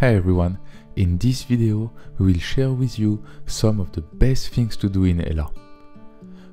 Hey everyone, in this video we will share with you some of the best things to do in Ella.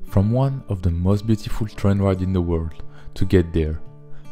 From one of the most beautiful train rides in the world to get there,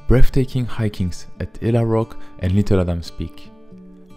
breathtaking hikings at Ella Rock and Little Adams Peak,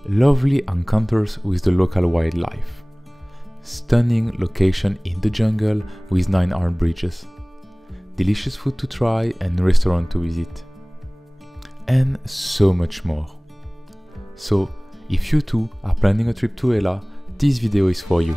lovely encounters with the local wildlife, stunning location in the jungle with 9 Arch bridges, delicious food to try and restaurant to visit, and so much more. So if you too are planning a trip to Ella, this video is for you.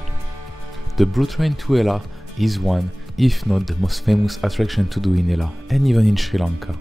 The Blue Train to Ella is one, if not the most famous attraction to do in Ella and even in Sri Lanka.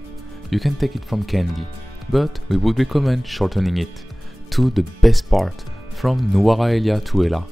You can take it from Kandy, but we would recommend shortening it to the best part from Nuwara to Ella.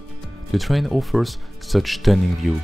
The train offers such stunning view,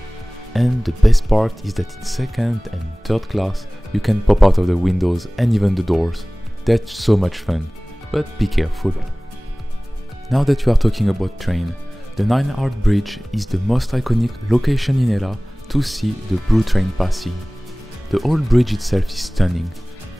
and the best part is that in second and third class you can pop out of the windows and even the doors. That's so much fun, but be careful. Now that we are talking about train, the Nine Arch Bridge is the most iconic location in Ella to see the blue train passing. The old bridge itself is stunning,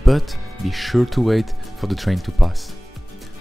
but be sure to wait for the train to pass.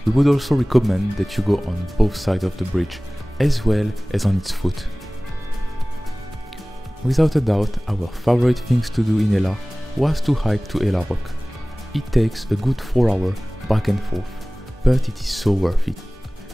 We would also recommend that you go on both sides of the bridge, as well as on its foot. Without a doubt, our favorite things to do in Ella was to hike to Ella Rock. It takes a good 4 hours back and forth, but it is so worth it.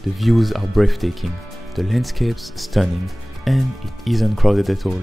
The views are breathtaking, the landscapes stunning, and it isn't crowded at all.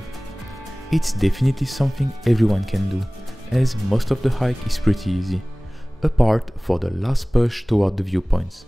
It's definitely something everyone can do, as most of the hike is pretty easy, apart for the last push toward the viewpoints.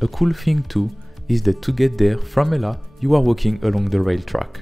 A cool thing too is that to get there from Ella, you are walking along the rail track.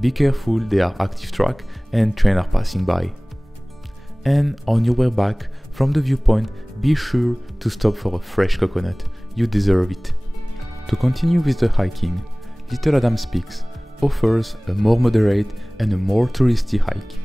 Be careful, they are active track and trains are passing by. And on your way back from the viewpoint, be sure to stop for a fresh coconut you deserve it. To continue with the hiking, Little Adams Peaks offers a more moderate and a more touristy hike.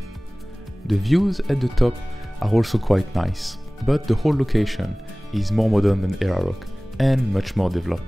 The views at the top are also quite nice, but the whole location is more modern than Ella Rock and much more developed.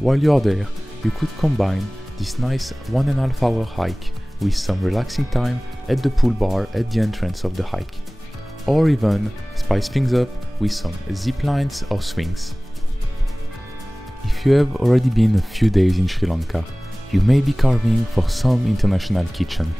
While you are there, you could combine this nice one and a half hour hike with some relaxing time at the pool bar at the entrance of the hike, or even spice things up with some zip lines or swings. If you have already been a few days in Sri Lanka, you may be carving for some international kitchen.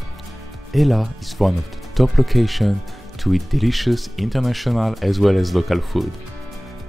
Ella is one of the top locations to eat delicious international as well as local food.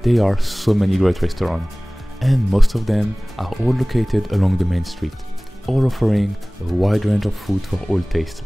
There are so many great restaurants, and most of them are all located along the main street, all offering a wide range of food for all tastes.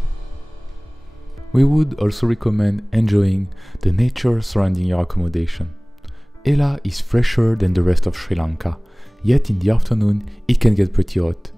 We would also recommend enjoying the nature surrounding your accommodation. Ella is fresher than the rest of Sri Lanka yet in the afternoon it can get pretty hot.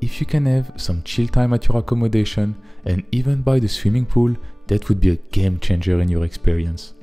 If you can have some chill time at your accommodation and even by the swimming pool, that would be a game changer in your experience.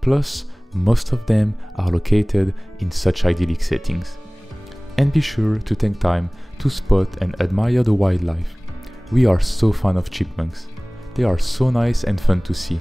Plus, most of them are located in such idyllic settings. And be sure to take time to spot and admire the wildlife. We are so fond of chipmunks. They are so nice and fun to see.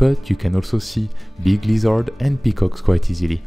But you can also see big lizard and peacocks quite easily.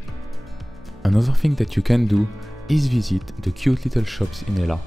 Another thing that you can do is visit the cute little shops in Ella.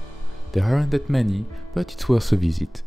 There aren't that many, but it's worth a visit.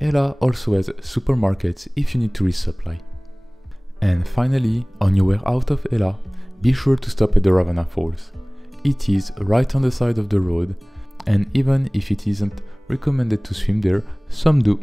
Ella also has supermarkets if you need to resupply. And finally, on your way out of Ella, be sure to stop at the Ravana Falls. It is right on the side of the road, and even if it isn't recommended to swim there, some do.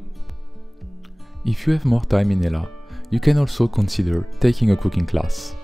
If you have more time in Ella, you can also consider taking a cooking class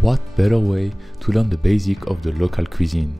what better way to learn the basic of the local cuisine?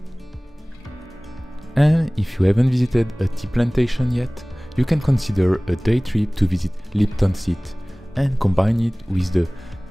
And if you haven't visited a tea plantation yet, you can consider a day trip to visit Lipton Seat and combine it with the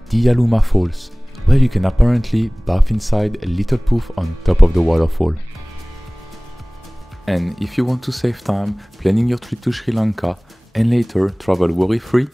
Diyaluma Falls, where you can apparently bath inside a little poof on top of the waterfall. And if you want to save time planning your trip to Sri Lanka and later travel worry-free,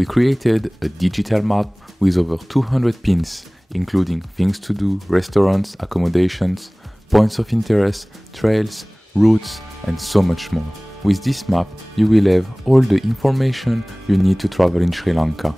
we created a digital map with over 200 pins including things to do, restaurants, accommodations, points of interest, trails, routes, and so much more. With this map, you will have all the information you need to travel in Sri Lanka.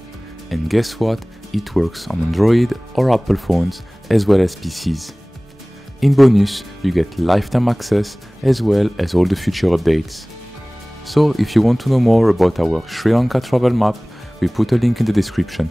And guess what? It works on Android or Apple phones as well as PCs. In bonus, you get lifetime access as well as all the future updates. So if you want to know more about our Sri Lanka travel map, we put a link in the description.